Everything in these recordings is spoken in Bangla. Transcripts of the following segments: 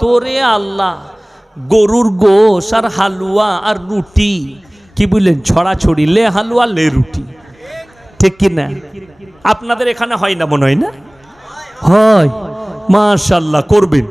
তোরে আল্লাহ, গরুর গোশ আর হালুয়া আর রুটি, কি বললেন ছড়াছড়ি, লে হালুয়া, লে রুটি। ঠিক কি না? আপনাদের এখানে হয় না মনে হয় না? হয়। মাশাল্লাহ, করবেন।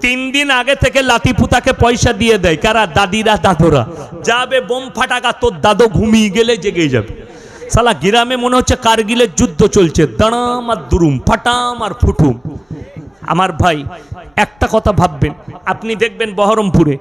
তিন দিন আগে থেকে লাতিপুতাকে পয়সা দিয়ে দেয়। কারা? দাদিরা, দাদরা। যাবে, বোম ফাটাকা, তোর দাদু ঘুমিয়ে গেলে জেগে যাবে। সালা গ্রামে মনে হচ্ছে কারগিলের যুদ্ধ চলছে। দাঁড়াম আর দুরুম, ফাটাম আর ফুটুম। আমার ভাই, একটা কথা ভাববেন। আপনি দেখবেন বহরমপুরে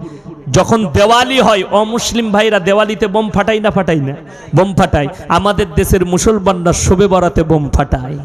যখন দেওয়ালি হয়, অমুসলিম ভাইরা দেওয়ালিতে বোম ফাটাই না ফাটাই না? বোম ফাটায়। আমাদের দেশের মুসলমানরা শোবে বরাতে বোম ফাটায়।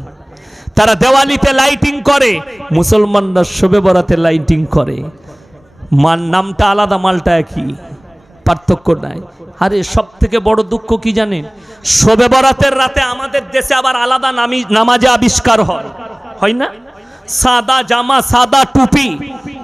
তারা দেওয়ালিতে লাইটিং করে, মুসলমানরা শোবে বরাতে লাইটিং করে। মান নামটা আলাদা, মালটা একই। পার্থক্য নাই। আরে সব থেকে বড় দুঃখ কি জানেন? শোবে বরাতের রাতে আমাদের দেশে আবার আলাদা নামি নামাজে আবিষ্কার হয়। হয় না? সাদা জামা, সাদা টুপি।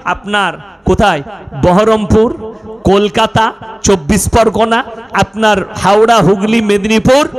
আপনার কোথায়? বহরমপুর, কলকাতা, চব্বিশ পরগনা, আপনার হাওড়া, হুগলি, মেদিনীপুর।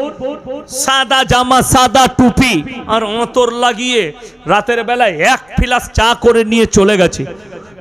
সাদা জামা, সাদা টুপি। আর অঁতর লাগিয়ে রাতের বেলায় এক ফিলাস চা করে নিয়ে চলে গেছে।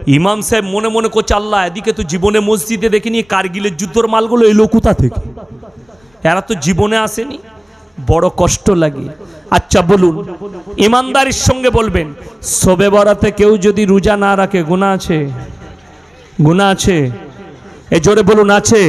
ইমাম সাহেব মনে মনে করছে, আল্লাহ, এদিকে তো জীবনে মসজিদে দেখে দেখিনি, কার্গিলের যুদ্ধর মালগুলো এলো কোথা থেকে? এরা তো জীবনে আসেনি। বড় কষ্ট লাগে। আচ্ছা বলুন, ইমানদারির সঙ্গে বলবেন, শোবে বরাতে কেউ যদি রোজা না রাখে গুণা আছে? গুণা আছে? এ জোরে বলুন, আছে।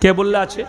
কে বললে আছে?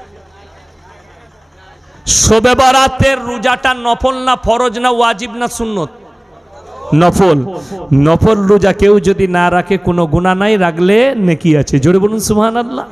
শোবে বরাতের রোজাটা নফল না ফরজ না ওয়াজিব না সুন্নত? নফল। নফল রোজা কেউ যদি না রাখে, কোনো গুণা নাই রাখলে নেকি আছে? জোরে বলুন সুবহান আল্লাহ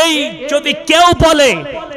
এই যদি কেউ বলে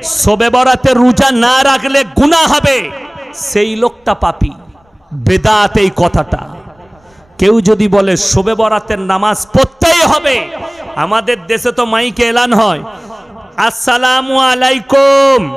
শোবে বরাতে রোজা না রাখলে গুণা হবে। সেই লোকটা পাপি। বেদাত এই কথাটা। কেউ যদি বলে, শোবে বরাতের নামাজ পড়তেই হবে। আমাদের দেশে তো মাইকে এলান হয়। আসসালামু আলাইকুম।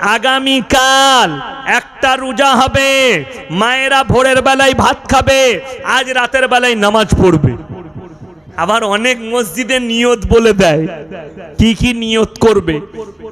আগামীকাল একটা রোজা হবে। মায়েরা ভোরের বেলায় ভাত খাবে। আজ রাতের বেলায় নামাজ পড়বে। আবার অনেক মসজিদে নিয়ত বলে দেয়। কি কি নিয়ত করবে?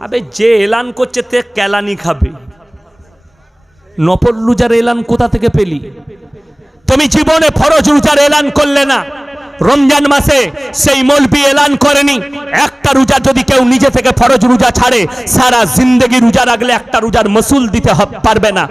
আবে যে এলান করছে তে কেলানি খাবে। নফল রোজার এলান কোথা থেকে পেলি? তুমি জীবনে ফরজ রোজার এলান করলে না। রমজান মাসে সেই মলবি এলান করেনি। একটা রোজা যদি কেউ নিজে থেকে ফরজ রোজা ছাড়ে, সারা জিন্দগি রোজা রাখলে একটা রোজার মসুল দিতে পারবে না।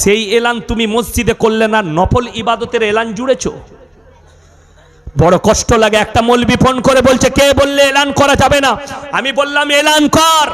সেই এলান তুমি মসজিদে করলে না। নফল ইবাদতের এলান জুড়েছো? বড় কষ্ট লাগে। একটা মলবি ফোন করে বলছে, কে বললে এলান করা যাবে না? আমি বললাম, এলান কর।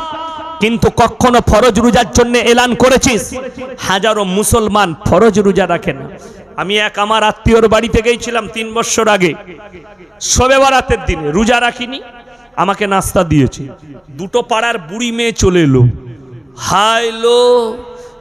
কিন্তু কখনো ফরজ রোজার জন্য এলান করেছিস? হাজারো মুসলমান ফরজ রোজা রাখে না। আমি এক আমার আত্মীয়র বাড়িতে গিয়েছিলাম তিন বছর আগে। শবে বরাতের দিনে রোজা রাখিনি, আমাকে নাস্তা দিয়েছে। দুটো পাড়ার বুড়ি মেয়ে চলে এলো। হাই লো,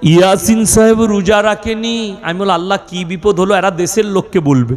ইয়াসিন সাহেব রোজা রাখেনি? আমি বল আল্লাহ কি বিপদ হলো? এরা দেশের লোককে বলবে।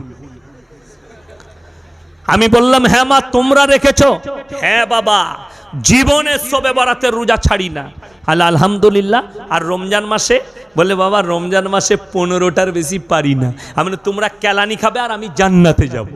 আমি বললাম হ্যাঁ মা, তোমরা রেখেছো। হ্যাঁ বাবা জীবনে সবে বরাতের রোজা ছাড়ি না। আল্লাহ আলহামদুলিল্লাহ। আর রমজান মাসে বলে, বাবা, রমজান মাসে পনেরোটার বেশি পারি না। আমি তোমরা কেলানি খাবে আর আমি জান্নাতে যাব।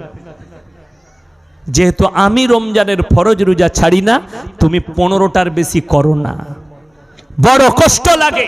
যেহেতু আমি রমজানের ফরজ রোজা ছাড়ি না, তুমি পনেরোটার বেশি করো না। বড় কষ্ট লাগে।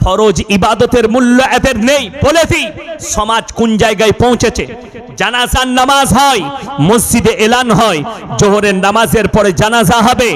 ফরজ ইবাদতের মূল্য এদের নেই। বলে সমাজ কোন জায়গায় পৌঁছেছে? জানাজার নামাজ হয়, মসজিদে এলান হয়, জোহরের নামাজের পরে জানাজা হবে।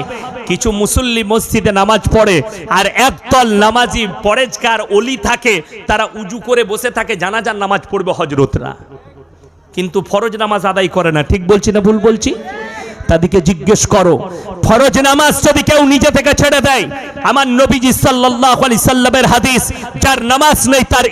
কিছু মুসল্লি মসজিদে নামাজ পড়ে, আর একদল নামাজি পরেজকার অলি থাকে, তারা উজু করে বসে থাকে, জানাজার নামাজ পড়বে হজরতরা। কিন্তু ফরজ নামাজ আদায় করে না, ঠিক বলছি না ভুল বলছি? তাদেরকে জিজ্ঞেস করো, ফরজ নামাজ যদি কেউ নিজে থেকে ছেড়ে দেয়, আমার নবীজি সাল্লাল্লাহু আলাইহি সাল্লামের হাদিস, যার নামাজ নেই তার